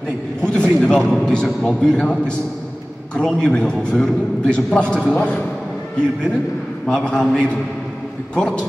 Nee, goede vrienden, welkom. Het is een Walburga, het is kroonjuweel van Veurne. Is een prachtige dag hier binnen, maar we gaan meedoen. Een kort,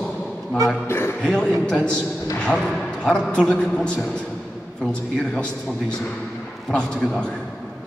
maar heel intens, hart, hartelijk concert voor onze eregast van deze prachtige dag.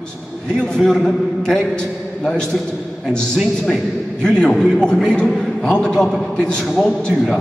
Dus heel Veurne kijkt, luistert en zingt mee. Jullie ook, jullie mogen meedoen, handen klappen. Dit is gewoon Tura.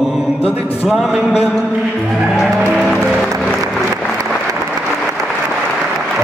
Omdat ik Vlaming ben.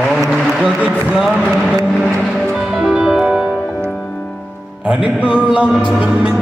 Omdat ik Vlaming ben. En ik mijn land bemin.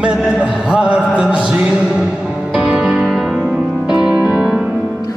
Met hart en ziel.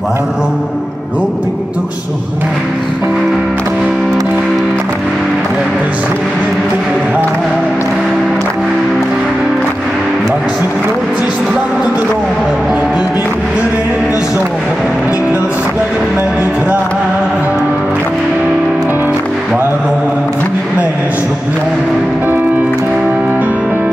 Waarom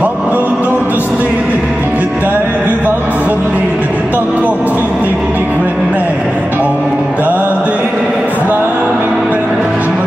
wandel door de steden, ik getuige het verleden, dan klopt vind ik ik met mij, omdat ik Vlaming ben. Zie.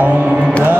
Omdat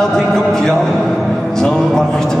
dat ik op jou zal wachten.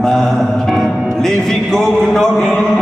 Maar leef ik ook nog in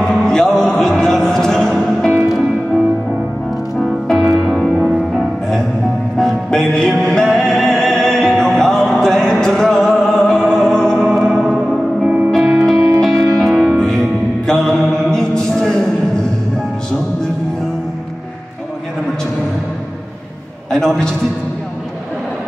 En nog een beetje dit.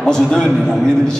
Onze deur niet lang,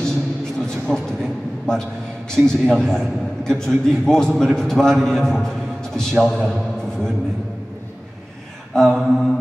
ze korter, hè. Maar ik zing ze heel graag. Ik heb zo die gekozen op mijn repertoire hier voor speciaal ja, voor Veurne. hè. Ehm,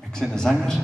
ik ben een zanger.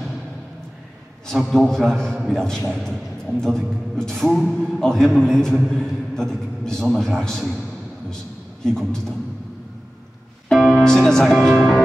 Zou ik dolgraag mee afsluiten. Omdat ik het voel al heel mijn leven dat ik bijzonder graag zing. Dus hier komt het dan. Ik ben een zanger.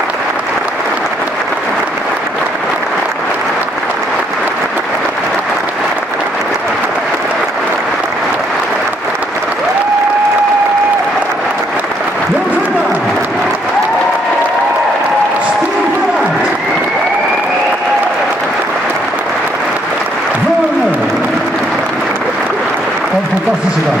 Fantastische dag.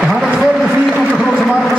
We gaan het volgende vier op de Grote Markt.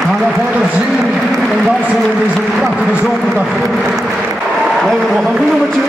We gaan daar verder zien en dansen in deze prachtige zomerdag. We hebben nog een nummertje.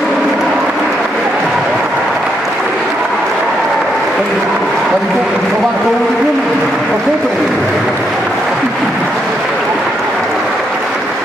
Wat ik ook, van waar komen bloemen? Wat komt er?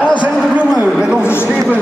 Daar zijn de bloemen met onze schepen.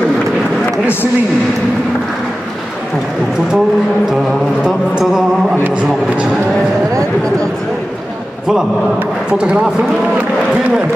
Er is Celine. Allee, Voilà, fotografen, weer weg.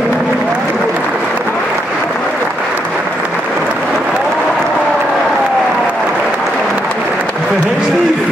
Steve!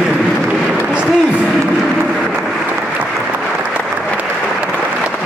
Steve!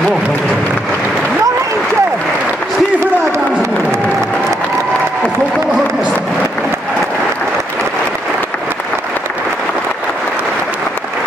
Nog Nog eentje! Steve eruit, dames en heren. Het voltallig orkest.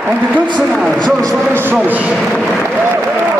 En de kunstenaar, George Lorenz George.